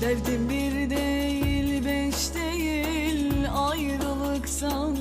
Derdim bir değil beş değil ayrılıksan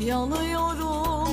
yanıyorum.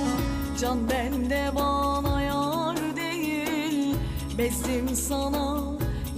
Can bende bana yar değil bezdim sana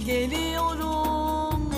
geliyorum.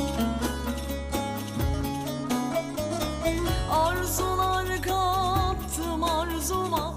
Arzular kattım arzuma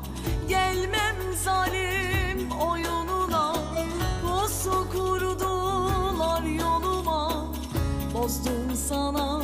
Bozdum sana.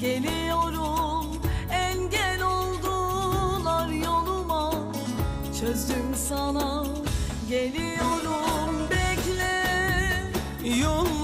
Geliyorum Engel oldular yoluma. Çözdüm sana. Geliyorum Bekle, Yollardayım,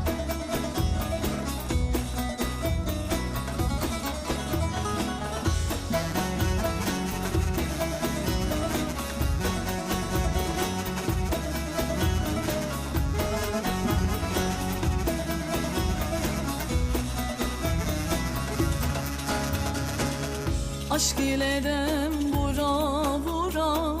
Aşk ile dem vura vura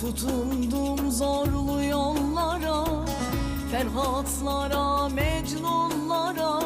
Tutundum zorlu yollara Ferhatlara, Mecnunlara.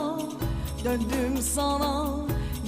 Döndüm sana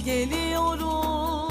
geliyorum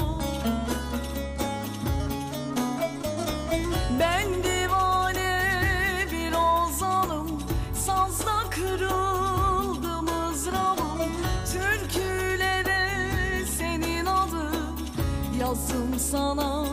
sana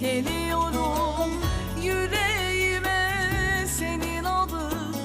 geliyorum. Yüreğime senin adın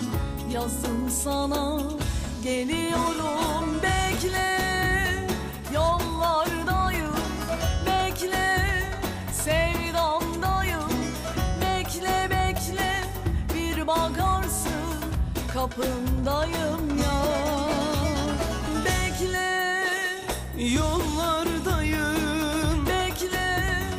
Yazdım sana geliyorum. Bekle yollardayım. Bekle sevdamdayım Bekle bekle bir bakarsın Kapındayım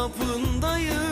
kapındayım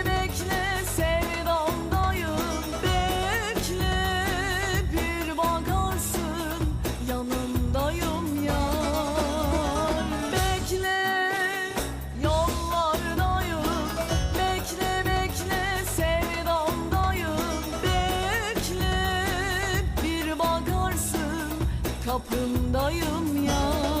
kapındayım ya